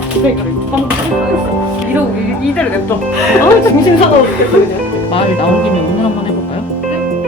마스크팩으로 이거 방금 했어. 이러고 이- 이대로 냅둬. 아 중심 사나워 죽겠어 그냥. 말 나온 김에 오늘 한번 해볼까요?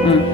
응.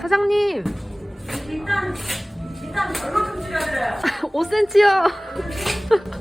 사장님. 일단 일단 얼마큼 줄여드려요? 5cm요.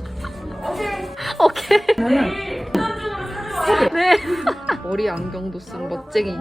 오케이. 내일 수납중으로 사줘와요. 네. 머리 안경도 쓴 멋쟁이.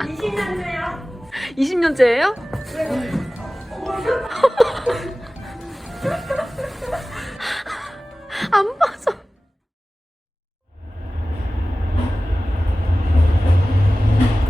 20년째요. 20년째예요? 안 빠져.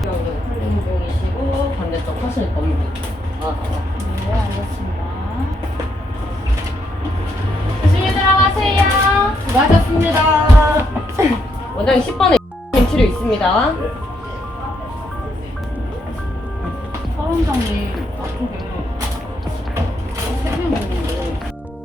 여기는 컬링 중이시고 반대쪽 하실 겁니다. 아, 네, 알겠습니다. 조심히 들어가세요. 수고하셨습니다. 원장님 10번에 치료 있습니다. 서원장님 아프게 세명 보는데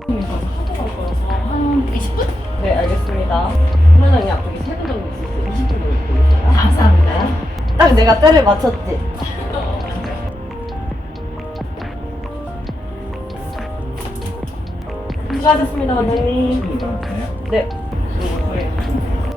이거 하고 갈 거라서 한 20분? 네, 알겠습니다. 원장님 앞쪽에 3분 정도 있어요. 20분 정도 있어요. 감사합니다. 딱 내가 때를 맞췄지. 수고하셨습니다, 원장님. 네.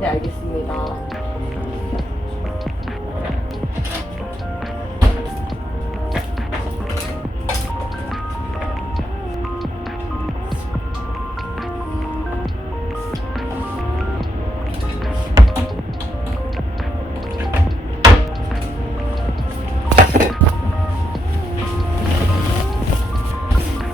네, 알겠습니다.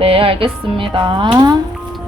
네, 알겠습니다.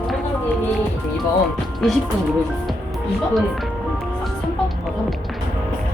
원장님이 2번 20분 누르셨어요. 2분 3번? 어, 3번.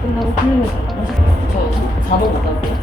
끝나고 클리닉. 저 4번 갔다 올게요.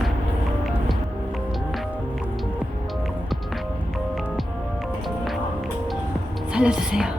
살려주세요.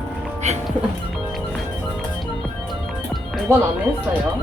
5번 안에 했어요.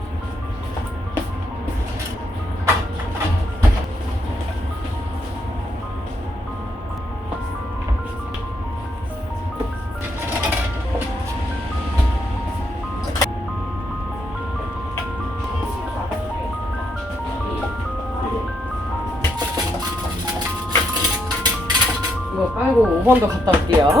깔고 5번도 갔다 올게요.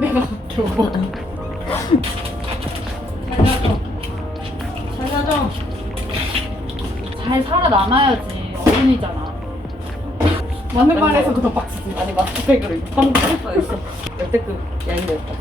내가 저거. 살려줘. 잘 살아남아야지. 어른이잖아. 맞는 말에서 그더 빡치지. 아니 마스크팩으로 이거 방금 했어 했어. 역대급 얄미웠다.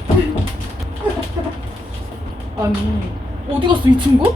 아니, 어디 갔어, 이 친구?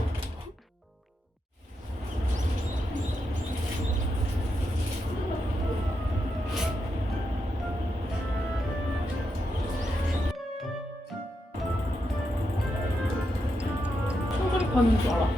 하는 줄 알아.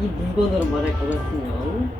이 물건으로 말할 것 같으면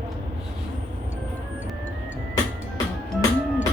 음?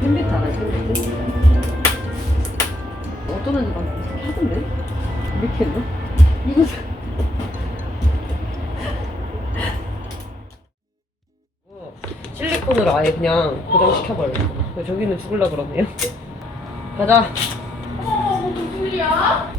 팬비트 알아요? 어떤 애들 막 하던데? 이렇게 했나? 이거 실리콘으로 아예 그냥 고정시켜버렸어. 근데 저기는 죽을라 그러네요. 가자. 어, 무슨 일이야?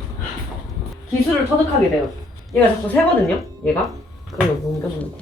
기술을 터득하게 돼요. 얘가 자꾸 세거든요? 얘가? 그럼 여기 옮겨주면 돼.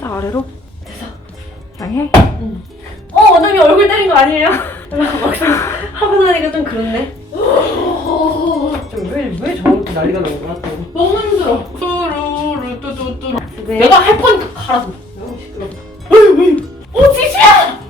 자, 아래로. 됐어. 잘 해. 어, 원장님 얼굴 때린 거 아니에요? 막상 하고 나니까 좀 그렇네. 좀 왜, 왜 저렇게 난리가 나는 거야? 또. 너무 힘들어. 뚜루루 뚜뚜뚜. 네. 내가 할 거니까 가라고. 시끄러워. 어, 지지야!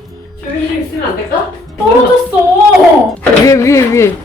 조용히 좀 있으면 안 될까? 떨어졌어. 위에, 위에, 위에.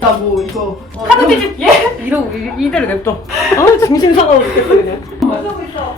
나 뭐 이거 어, 카드 뒤집 예? 이러고 이- 이대로 냅둬. 아, 중심 사나워 죽겠어, 그냥. 하고 있어.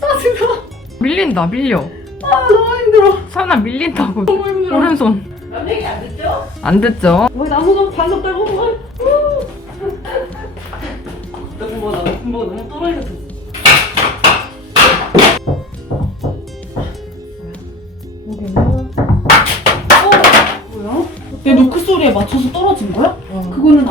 짜증나. 밀린다 밀려 아 너무 힘들어. 사나 밀린다고 너무 힘들어. 오른손 남 얘기 안 듣죠? 안 듣죠? 뭐 나무가 반갑다고 뭐. 너무 뭐 나무. 뭐가 너무 떨어져서.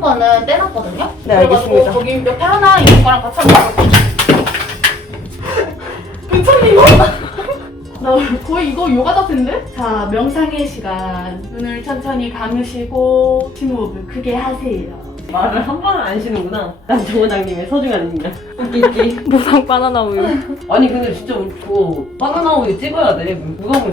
거 깨진 거는 떼놨거든요? 네, 그래가지고 알겠습니다. 거기 옆에 하나 있는 거랑 같이 한번 괜찮니 이거? 나 거의 이거 요가 자세인데? 자, 명상의 시간. 눈을 천천히 감으시고 심호흡을 크게 하세요. 말을 한 번은 안 쉬는구나. 난 정원장님의 소중한 인간. 웃기기. 무상 바나나 우유. 아니 근데 진짜 우리 그거 바나나 우유 찍어야 돼. 누가 보면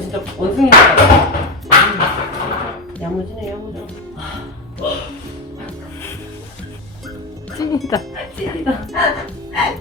진짜 원숭이니까. 야무지네 야무져. 찐이다. 찔리다.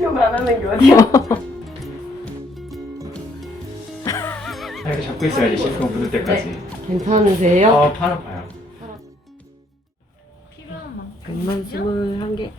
욕 안 하는 게 어디야? 아, 이렇게 잡고 있어야지 시스콘 붙을 때까지. 괜찮으세요? 어, 팔 아파요. 필요한 만. 100만 21개,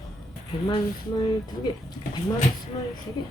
100만 22개, 100만 23개.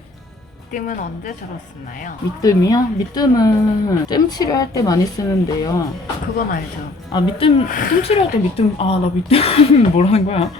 뜸은 언제 들었었나요? 밑뜸이요? 밑뜸은 뜸 치료할 때 많이 쓰는데요. 그건 알죠. 아 밑뜸 뜸 치료할 때 밑뜸 아 나 밑뜸 뭐라는 거야?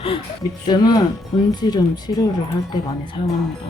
밑뜸은 곤지름 치료를 할 때 많이 사용합니다.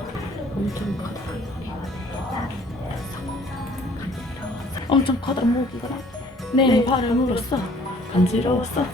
엄청 엄청 커다란 모기가 내 발을 물었어 간지러웠어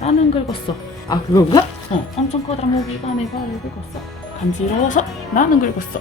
나는 긁었어 아 그건가? 어 엄청 커다란 모기가 내 발을 긁었어 간지러워서 나는 긁었어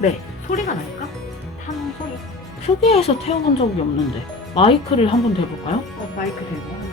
네 소리가 날까? 타는 소리. 크게 해서 태워본 적이 없는데 마이크를 한번 대볼까요? 어, 마이크 대고.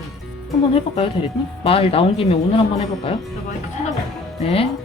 한번 해볼까요 대리님? 말 나온 김에 오늘 한번 해볼까요? 저 마이크 찾아볼게요. 네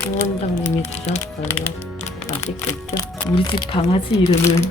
정원장님이 주셨어요. 맛있겠죠? 우리 집 강아지 이름은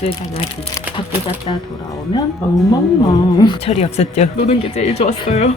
그 강아지. 밖에 갔다 돌아오면 엉망망 철이 없었죠? 노는 게 제일 좋았어요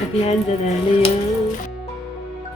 커피 한잔 할래요?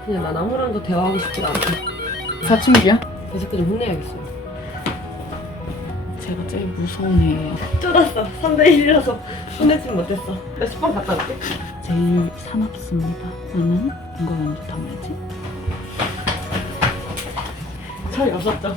그냥 난 아무랑도 대화하고 싶지가 않아. 사춘기야? 이 새끼 좀 혼내야겠어요. 제가 제일 무서운 애예요 쫄았어. 3대 1이라서 혼내지는 못했어. 나 10번 갔다 올게. 제일 사납습니다 저는 이거 먼저 담아야지 철이 없었죠?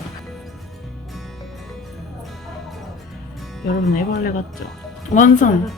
여러분 애벌레 같죠? 완성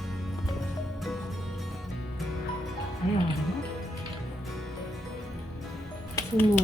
스무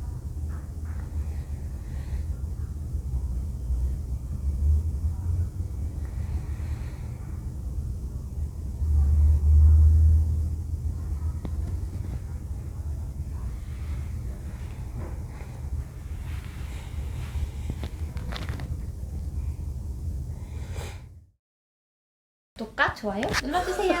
좋아요 눌러주세요.